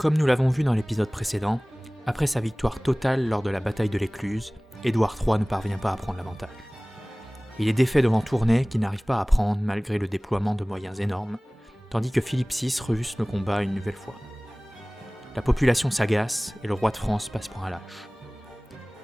Comme nous l'avons vu dans l'épisode précédent, après sa victoire totale lors de la bataille de l'Écluse, Édouard III ne parvient pas à prendre l'avantage. Il est défait devant Tournai qui n'arrive pas à prendre malgré le déploiement de moyens énormes, tandis que Philippe VI revusse le combat une nouvelle fois. La population s'agace et le roi de France passe pour un lâche.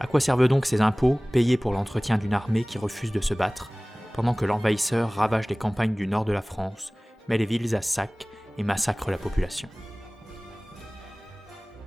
À quoi servent donc ces impôts payés pour l'entretien d'une armée qui refuse de se battre, pendant que l'envahisseur ravage les campagnes du nord de la France, met les villes à sac et massacre la population?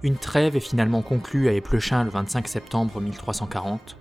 Une trêve est finalement conclue à Éplechin le 25 septembre 1340,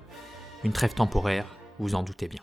une trêve temporaire, vous en doutez bien.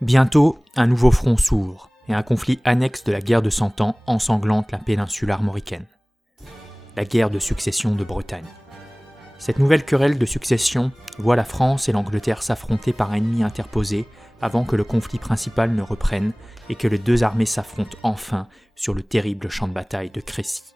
Bientôt, un nouveau front s'ouvre, et un conflit annexe de la guerre de Cent Ans ensanglante la péninsule armoricaine. La guerre de succession de Bretagne. Cette nouvelle querelle de succession voit la France et l'Angleterre s'affronter par ennemis interposés avant que le conflit principal ne reprenne et que les deux armées s'affrontent enfin sur le terrible champ de bataille de Crécy.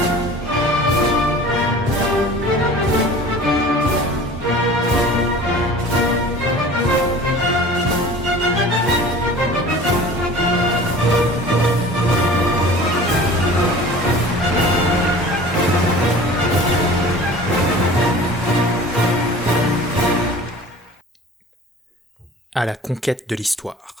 À la conquête de l'histoire.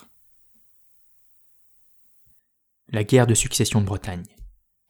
La guerre de succession de Bretagne.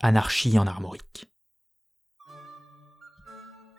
Anarchie en Armorique.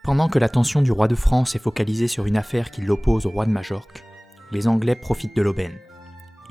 Pendant que l'attention du roi de France est focalisée sur une affaire qui l'oppose au roi de Majorque, les Anglais profitent de l'aubaine.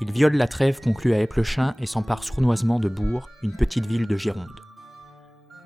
Ils violent la trêve conclue à Éplechin et s'emparent sournoisement de Bourg, une petite ville de Gironde.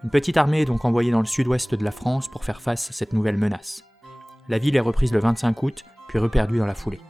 Une petite armée est donc envoyée dans le sud-ouest de la France pour faire face à cette nouvelle menace. La ville est reprise le 25 août, puis reperdue dans la foulée.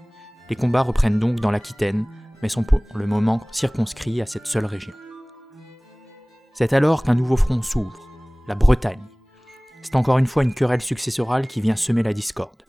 Les combats reprennent donc dans l'Aquitaine, mais sont pour le moment circonscrits à cette seule région. C'est alors qu'un nouveau front s'ouvre, la Bretagne. C'est encore une fois une querelle successorale qui vient semer la discorde.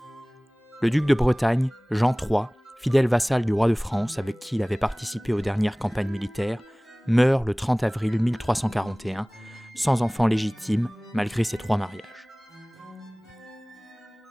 Le duc de Bretagne, Jean III, fidèle vassal du roi de France avec qui il avait participé aux dernières campagnes militaires, meurt le 30 avril 1341, sans enfant légitime malgré ses trois mariages.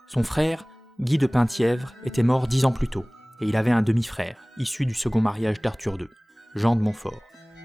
Son frère, Guy de Penthièvre, était mort dix ans plus tôt, et il avait un demi-frère, issu du second mariage d'Arthur II, Jean de Montfort,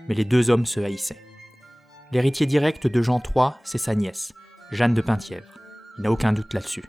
mais les deux hommes se haïssaient. L'héritier direct de Jean III, c'est sa nièce, Jeanne de Penthièvre. Il n'a aucun doute là-dessus.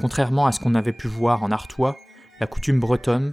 Contrairement à ce qu'on avait pu voir en Artois, la coutume bretonne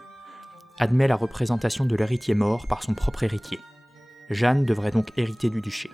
admet la représentation de l'héritier mort par son propre héritier. Jeanne devrait donc hériter du duché.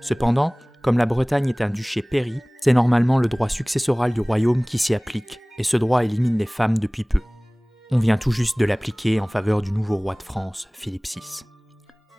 Cependant, comme la Bretagne est un duché péri, c'est normalement le droit successoral du royaume qui s'y applique, et ce droit élimine les femmes depuis peu. On vient tout juste de l'appliquer en faveur du nouveau roi de France, Philippe VI.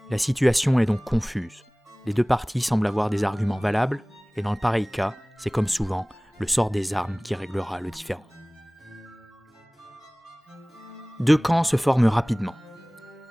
La situation est donc confuse. Les deux parties semblent avoir des arguments valables, et dans le pareil cas, c'est comme souvent le sort des armes qui réglera le différend. Deux camps se forment rapidement.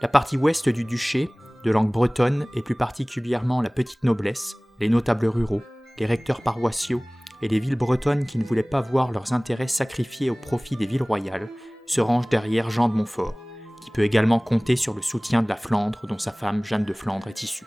La partie ouest du duché, de langue bretonne et plus particulièrement la petite noblesse, les notables ruraux, les recteurs paroissiaux et les villes bretonnes qui ne voulaient pas voir leurs intérêts sacrifiés au profit des villes royales, se range derrière Jean de Montfort, qui peut également compter sur le soutien de la Flandre dont sa femme Jeanne de Flandre est issue.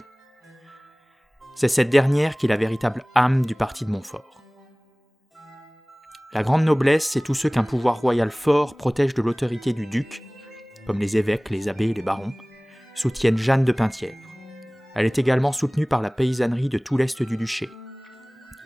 C'est cette dernière qui est la véritable âme du parti de Montfort. La grande noblesse, c'est tous ceux qu'un pouvoir royal fort protège de l'autorité du duc, comme les évêques, les abbés et les barons, soutiennent Jeanne de Penthièvre. Elle est également soutenue par la paysannerie de tout l'est du duché.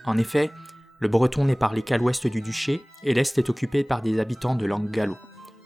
En effet, le breton n'est parlé qu'à l'ouest du duché et l'est est occupé par des habitants de langue gallo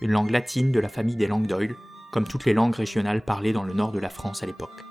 une langue latine de la famille des langues d'Oil, comme toutes les langues régionales parlées dans le nord de la France à l'époque.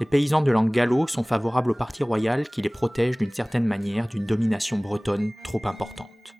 Les paysans de langue gallo sont favorables au parti royal qui les protège d'une certaine manière d'une domination bretonne trop importante.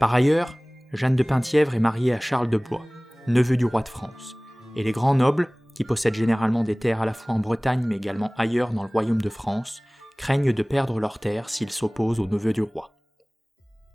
Par ailleurs, Jeanne de Penthièvre est mariée à Charles de Blois, neveu du roi de France, et les grands nobles, qui possèdent généralement des terres à la fois en Bretagne mais également ailleurs dans le royaume de France, craignent de perdre leurs terres s'ils s'opposent au neveu du roi.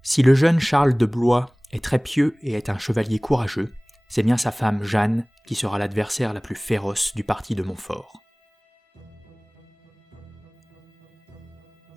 Si le jeune Charles de Blois est très pieux et est un chevalier courageux, c'est bien sa femme Jeanne qui sera l'adversaire la plus féroce du parti de Montfort.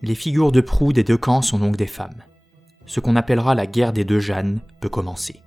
Les figures de proue des deux camps sont donc des femmes. Ce qu'on appellera la guerre des deux Jeannes peut commencer.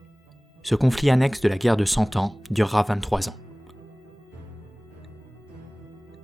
Ce conflit annexe de la guerre de Cent Ans durera 23 ans.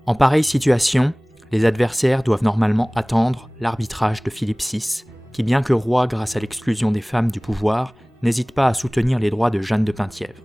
En pareille situation, les adversaires doivent normalement attendre l'arbitrage de Philippe VI qui bien que roi grâce à l'exclusion des femmes du pouvoir, n'hésite pas à soutenir les droits de Jeanne de Penthièvre.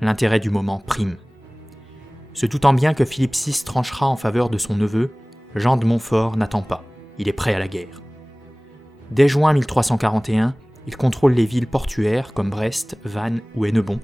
L'intérêt du moment prime. Se doutant bien que Philippe VI tranchera en faveur de son neveu, Jean de Montfort n'attend pas, il est prêt à la guerre. Dès juin 1341, il contrôle les villes portuaires comme Brest, Vannes ou Hennebon,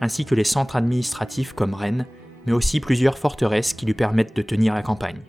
ainsi que les centres administratifs comme Rennes, mais aussi plusieurs forteresses qui lui permettent de tenir la campagne.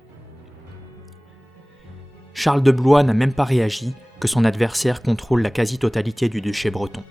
Charles de Blois n'a même pas réagi que son adversaire contrôle la quasi-totalité du duché breton.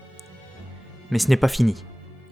Mais ce n'est pas fini.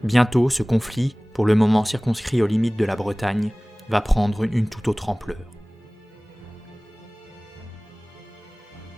Bientôt, ce conflit, pour le moment circonscrit aux limites de la Bretagne, va prendre une toute autre ampleur.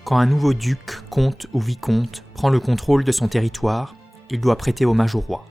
Quand un nouveau duc, comte ou vicomte prend le contrôle de son territoire, il doit prêter hommage au roi.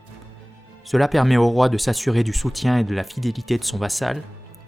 Cela permet au roi de s'assurer du soutien et de la fidélité de son vassal,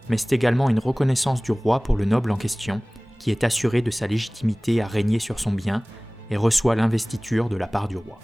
mais c'est également une reconnaissance du roi pour le noble en question, qui est assuré de sa légitimité à régner sur son bien et reçoit l'investiture de la part du roi.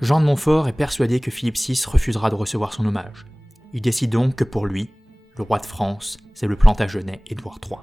Jean de Montfort est persuadé que Philippe VI refusera de recevoir son hommage. Il décide donc que pour lui, le roi de France, c'est le Plantagenet Édouard III.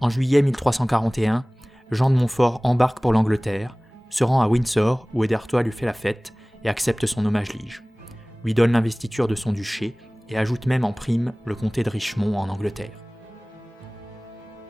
En juillet 1341, Jean de Montfort embarque pour l'Angleterre, se rend à Windsor où Édouard lui fait la fête et accepte son hommage lige, lui donne l'investiture de son duché et ajoute même en prime le comté de Richmond en Angleterre.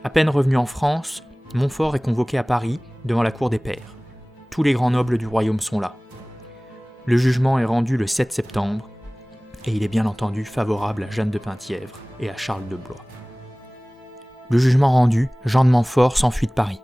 À peine revenu en France, Montfort est convoqué à Paris devant la cour des pairs. Tous les grands nobles du royaume sont là. Le jugement est rendu le 7 septembre et il est bien entendu favorable à Jeanne de Penthièvre et à Charles de Blois. Le jugement rendu, Jean de Montfort s'enfuit de Paris.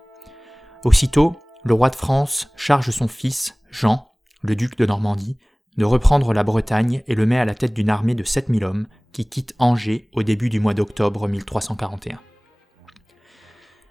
Aussitôt, le roi de France charge son fils, Jean, le duc de Normandie, de reprendre la Bretagne et le met à la tête d'une armée de 7000 hommes qui quitte Angers au début du mois d'octobre 1341.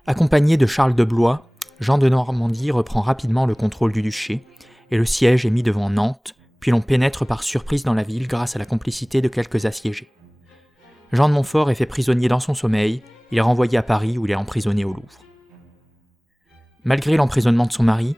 Accompagné de Charles de Blois, Jean de Normandie reprend rapidement le contrôle du duché, et le siège est mis devant Nantes, puis l'on pénètre par surprise dans la ville grâce à la complicité de quelques assiégés. Jean de Montfort est fait prisonnier dans son sommeil, il est renvoyé à Paris où il est emprisonné au Louvre. Malgré l'emprisonnement de son mari,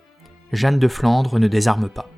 Jeanne de Flandre ne désarme pas.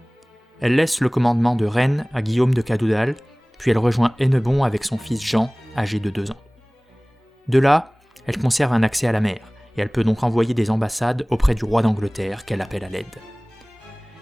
Elle laisse le commandement de Rennes à Guillaume de Cadoudal, puis elle rejoint Hennebon avec son fils Jean, âgé de deux ans. De là, elle conserve un accès à la mer, et elle peut donc envoyer des ambassades auprès du roi d'Angleterre qu'elle appelle à l'aide.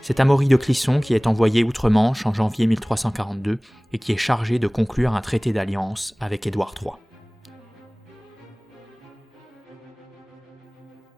C'est Amaury de Clisson qui est envoyé outre-Manche en janvier 1342 et qui est chargé de conclure un traité d'alliance avec Édouard III.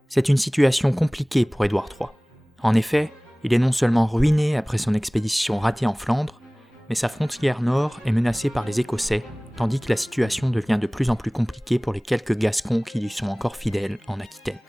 C'est une situation compliquée pour Édouard III. En effet, il est non seulement ruiné après son expédition ratée en Flandre, mais sa frontière nord est menacée par les Écossais, tandis que la situation devient de plus en plus compliquée pour les quelques Gascons qui lui sont encore fidèles en Aquitaine.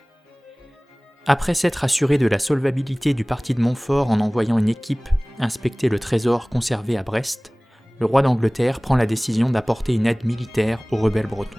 Après s'être assuré de la solvabilité du parti de Montfort en envoyant une équipe inspecter le trésor conservé à Brest, le roi d'Angleterre prend la décision d'apporter une aide militaire aux rebelles bretons.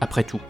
Après tout,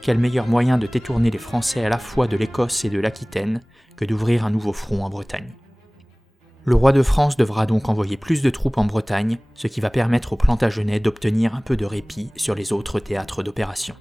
quel meilleur moyen de détourner les Français à la fois de l'Écosse et de l'Aquitaine que d'ouvrir un nouveau front en Bretagne? Le roi de France devra donc envoyer plus de troupes en Bretagne, ce qui va permettre aux Plantagenets d'obtenir un peu de répit sur les autres théâtres d'opération.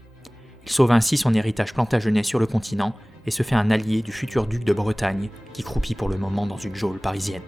Il sauve ainsi son héritage plantagenet sur le continent et se fait un allié du futur duc de Bretagne, qui croupit pour le moment dans une geôle parisienne.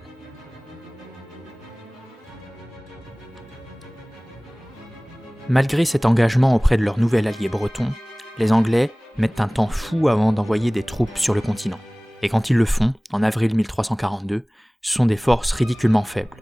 Malgré cet engagement auprès de leur nouvel allié breton, les Anglais mettent un temps fou avant d'envoyer des troupes sur le continent. Et quand ils le font, en avril 1342, ce sont des forces ridiculement faibles.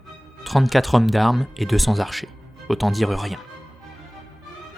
34 hommes d'armes et 200 archers. Autant dire rien.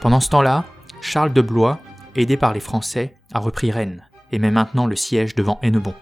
Pendant ce temps-là, Charles de Blois, aidé par les Français, a repris Rennes et met maintenant le siège devant Hennebon.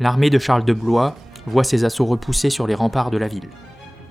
L'armée de Charles de Blois voit ses assauts repoussés sur les remparts de la ville.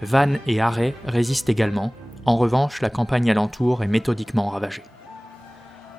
Vannes et Arrêt résistent également, en revanche la campagne alentour est méthodiquement ravagée.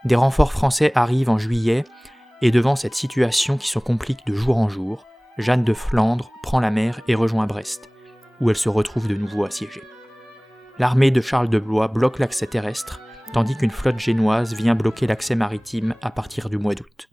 Des renforts français arrivent en juillet, et devant cette situation qui se complique de jour en jour, Jeanne de Flandre prend la mer et rejoint Brest, où elle se retrouve de nouveau assiégée. L'armée de Charles de Blois bloque l'accès terrestre, tandis qu'une flotte génoise vient bloquer l'accès maritime à partir du mois d'août.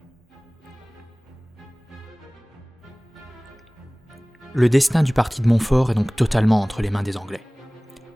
Le destin du parti de Montfort est donc totalement entre les mains des Anglais.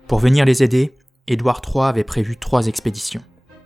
Pour venir les aider, Édouard III avait prévu trois expéditions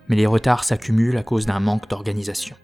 mais les retards s'accumulent à cause d'un manque d'organisation.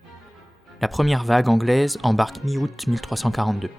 La première vague anglaise embarque mi-août 1342.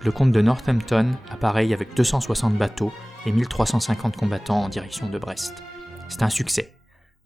Le comte de Northampton apparaît avec 260 bateaux et 1350 combattants en direction de Brest. C'est un succès.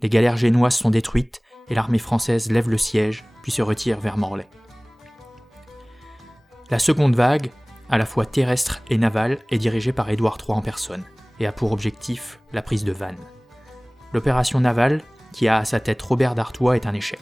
Les galères génoises sont détruites et l'armée française lève le siège puis se retire vers Morlaix. La seconde vague, à la fois terrestre et navale, est dirigée par Édouard III en personne et a pour objectif la prise de Vannes. L'opération navale, qui a à sa tête Robert d'Artois, est un échec.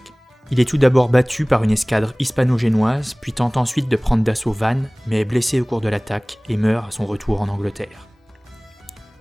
Il est tout d'abord battu par une escadre hispano-génoise, puis tente ensuite de prendre d'assaut Vannes, mais est blessé au cours de l'attaque et meurt à son retour en Angleterre.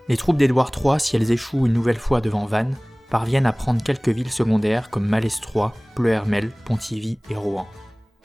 Les troupes d'Édouard III, si elles échouent une nouvelle fois devant Vannes, parviennent à prendre quelques villes secondaires comme Malestroit, Pleuhermel, Pontivy et Rouen,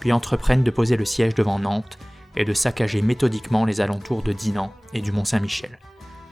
puis entreprennent de poser le siège devant Nantes et de saccager méthodiquement les alentours de Dinan et du Mont-Saint-Michel,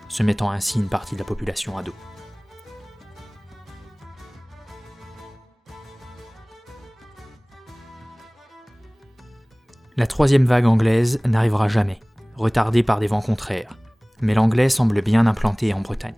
se mettant ainsi une partie de la population à dos. La troisième vague anglaise n'arrivera jamais, retardée par des vents contraires, mais l'anglais semble bien implanté en Bretagne.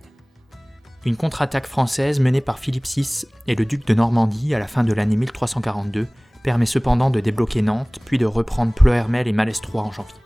Une contre-attaque française menée par Philippe VI et le duc de Normandie à la fin de l'année 1342 permet cependant de débloquer Nantes puis de reprendre Pleuhermel et Malestroit en janvier.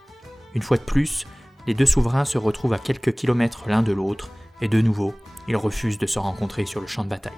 Une fois de plus, les deux souverains se retrouvent à quelques kilomètres l'un de l'autre et de nouveau, ils refusent de se rencontrer sur le champ de bataille.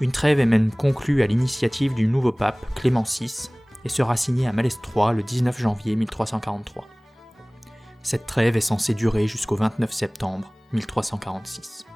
Une trêve est même conclue à l'initiative du nouveau pape Clément VI et sera signé à Malestroit le 19 janvier 1343. Cette trêve est censée durer jusqu'au 29 septembre 1346.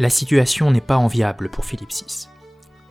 La situation n'est pas enviable pour Philippe VI.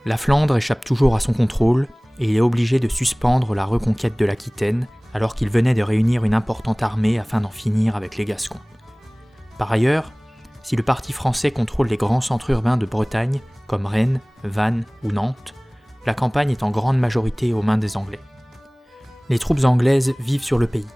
La Flandre échappe toujours à son contrôle et il est obligé de suspendre la reconquête de l'Aquitaine alors qu'il venait de réunir une importante armée afin d'en finir avec les Gascons. Par ailleurs, si le parti français contrôle les grands centres urbains de Bretagne, comme Rennes, Vannes ou Nantes, la campagne est en grande majorité aux mains des Anglais. Les troupes anglaises vivent sur le pays.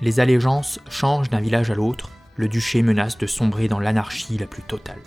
Les allégeances changent d'un village à l'autre, le duché menace de sombrer dans l'anarchie la plus totale.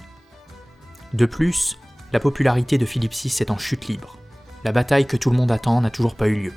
De plus, la popularité de Philippe VI est en chute libre. La bataille que tout le monde attend n'a toujours pas eu lieu.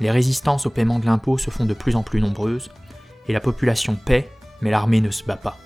Les résistances au paiement de l'impôt se font de plus en plus nombreuses, et la population paie, mais l'armée ne se bat pas.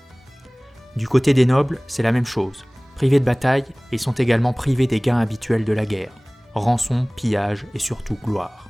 Du côté des nobles, c'est la même chose. Privés de bataille, ils sont également privés des gains habituels de la guerre rançon, pillage et surtout gloire.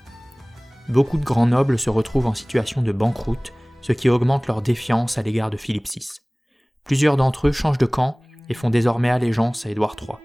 Beaucoup de grands nobles se retrouvent en situation de banqueroute, ce qui augmente leur défiance à l'égard de Philippe VI. Plusieurs d'entre eux changent de camp et font désormais allégeance à Édouard III.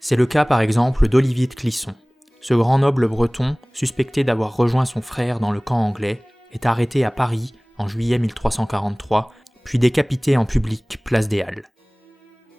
C'est le cas par exemple d'Olivier de Clisson. Ce grand noble breton, suspecté d'avoir rejoint son frère dans le camp anglais, est arrêté à Paris en juillet 1343, puis décapité en public place des Halles.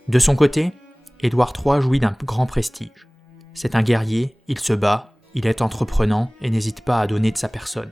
De son côté, Édouard III jouit d'un grand prestige. C'est un guerrier, il se bat, il est entreprenant et n'hésite pas à donner de sa personne.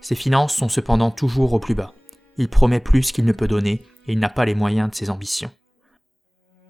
Ses finances sont cependant toujours au plus bas. Il promet plus qu'il ne peut donner et il n'a pas les moyens de ses ambitions.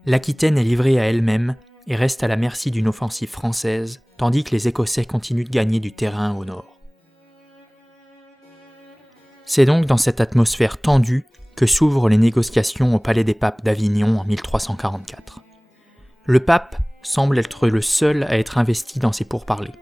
L'Aquitaine est livrée à elle-même et reste à la merci d'une offensive française, tandis que les Écossais continuent de gagner du terrain au nord. C'est donc dans cette atmosphère tendue que s'ouvrent les négociations au Palais des Papes d'Avignon en 1344. Le pape semble être le seul à être investi dans ces pourparlers.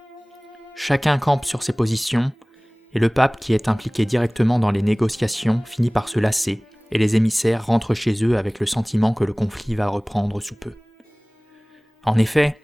Chacun campe sur ses positions, et le pape qui est impliqué directement dans les négociations finit par se lasser, et les émissaires rentrent chez eux avec le sentiment que le conflit va reprendre sous peu. En effet,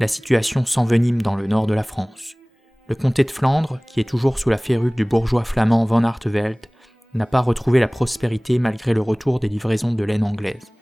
la situation s'envenime dans le nord de la France. Le comté de Flandre, qui est toujours sous la férule du bourgeois flamand Van Artevelde, n'a pas retrouvé la prospérité malgré le retour des livraisons de laine anglaise.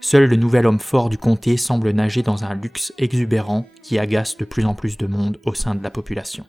Seul le nouvel homme fort du comté semble nager dans un luxe exubérant qui agace de plus en plus de monde au sein de la population.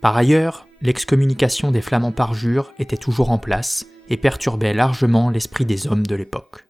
Par ailleurs, l'excommunication des flamands parjures était toujours en place et perturbait largement l'esprit des hommes de l'époque.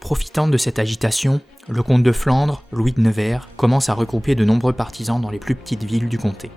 Profitant de cette agitation, le comte de Flandre, Louis de Nevers, commence à regrouper de nombreux partisans dans les plus petites villes du comté.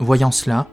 Voyant cela,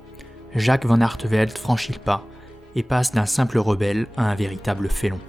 Jacques von Artevelde franchit le pas et passe d'un simple rebelle à un véritable félon.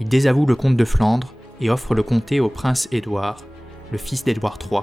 Il désavoue le comte de Flandre et offre le comté au prince Édouard, le fils d'Édouard III,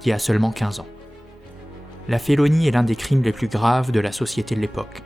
qui a seulement 15 ans. La félonie est l'un des crimes les plus graves de la société de l'époque,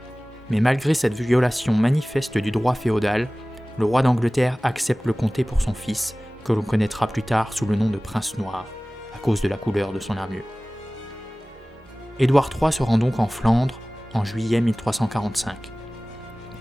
mais malgré cette violation manifeste du droit féodal, le roi d'Angleterre accepte le comté pour son fils, que l'on connaîtra plus tard sous le nom de prince noir, à cause de la couleur de son armure. Édouard III se rend donc en Flandre en juillet 1345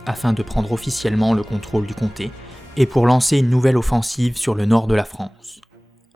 afin de prendre officiellement le contrôle du comté et pour lancer une nouvelle offensive sur le nord de la France.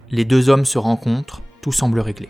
Les deux hommes se rencontrent, tout semble réglé.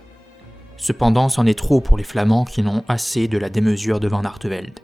Cependant, c'en est trop pour les Flamands qui n'ont assez de la démesure de Van Artevelde.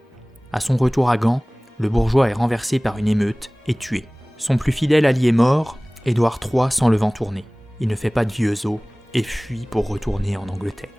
À son retour à Gand, le bourgeois est renversé par une émeute et tué. Son plus fidèle allié mort, Édouard III sent le vent tourner. Il ne fait pas de vieux os et fuit pour retourner en Angleterre.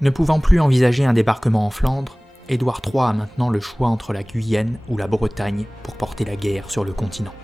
Ne pouvant plus envisager un débarquement en Flandre, Édouard III a maintenant le choix entre la Guyenne ou la Bretagne pour porter la guerre sur le continent.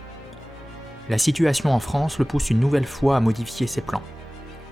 La situation en France le pousse une nouvelle fois à modifier ses plans.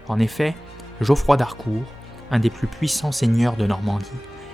En effet, Geoffroy d'Harcourt, un des plus puissants seigneurs de Normandie,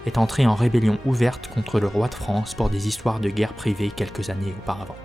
est entré en rébellion ouverte contre le roi de France pour des histoires de guerre privée quelques années auparavant.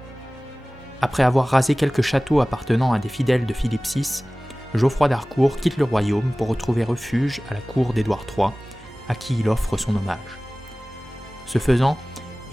Après avoir rasé quelques châteaux appartenant à des fidèles de Philippe VI, Geoffroy d'Harcourt quitte le royaume pour retrouver refuge à la cour d'Édouard III, à qui il offre son hommage. Ce faisant,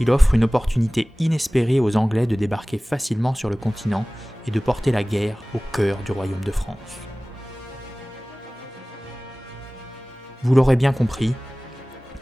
il offre une opportunité inespérée aux Anglais de débarquer facilement sur le continent et de porter la guerre au cœur du royaume de France. Vous l'aurez bien compris,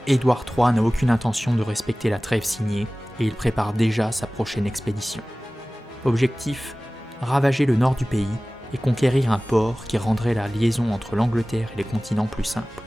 Édouard III n'a aucune intention de respecter la trêve signée et il prépare déjà sa prochaine expédition. Objectif ravager le nord du pays et conquérir un port qui rendrait la liaison entre l'Angleterre et les continents plus simple.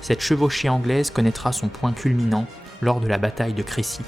Cette chevauchée anglaise connaîtra son point culminant lors de la bataille de Crécy,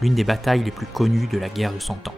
l'une des batailles les plus connues de la guerre de Cent Ans.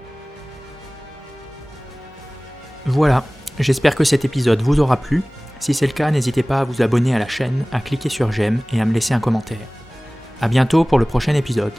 Voilà, j'espère que cet épisode vous aura plu. Si c'est le cas, n'hésitez pas à vous abonner à la chaîne, à cliquer sur j'aime et à me laisser un commentaire. A bientôt pour le prochain épisode.